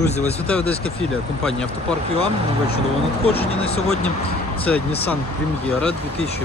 Друзі, вас вітає одеська філія компанії Автопарк ЮА. Нове чудове надходження на сьогодні. Це Nissan Premiera 2000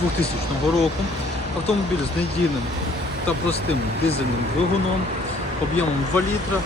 2000 року. Автомобіль з недільним та простим дизельним двигуном, об'ємом 2 літра.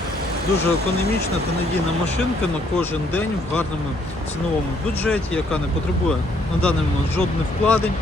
Дуже економічна та надійна машинка на кожен день в гарному ціновому бюджеті, яка не потребує на даний момент жодних вкладень.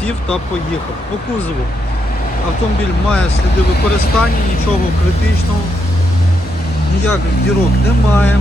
Сів та поїхав. По кузову автомобіль має сліди використання, нічого критичного ніяких дірок немає.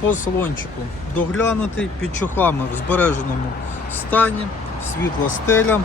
По салончику. Доглянутий, під чохлами в збереженому стані, світла стеля,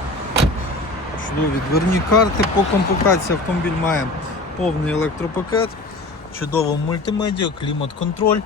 чудові дверні карти. По комплектації автомобіль має повний електропакет, чудову мультимедіа, клімат-контроль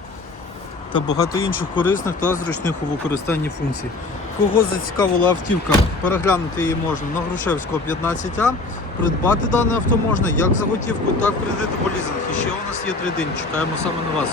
та багато інших корисних та зручних у використанні функцій. Кого зацікавила автівка, переглянути її можна на Грушевського 15А. Придбати дане авто можна як за готівку, так в кредит або лізинг. І ще у нас є три день. Чекаємо саме на вас.